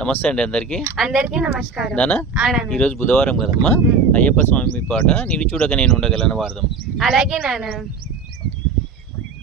నమస్తే అండి అందరికి. అందరికీ నమస్కారం. నానా. ఈరోజు బుధవారం కదమ్మా. అయ్యప్ప స్వామి పాట నిన్ను చూడక నేను ఉండగలను వాడదాం. అలాగే నాన్న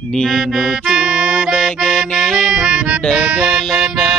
నిన్ను చూడగ నేనుండగలనా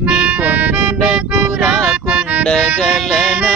నీ కొండకు రాకుండగలనా?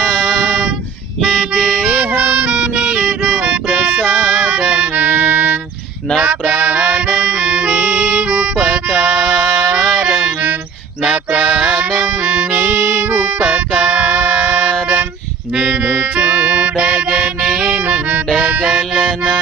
ఈ దేహం నీరు ప్రసాదం. నా ప్రాణం ప్రాణం నీ ఉపకారం నిన్ను చూడగ నేనుండగలనా?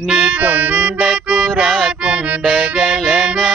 నీ కొండకు రాకుండగలనా?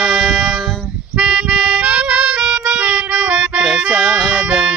ప్రసాదం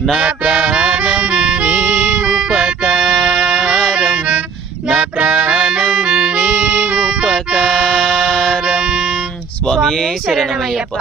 నా ప్రాణం నీ ఉపకారం నా ప్రాణం నీ ఉపకారం స్వామియే శరణమయ్యప్ప.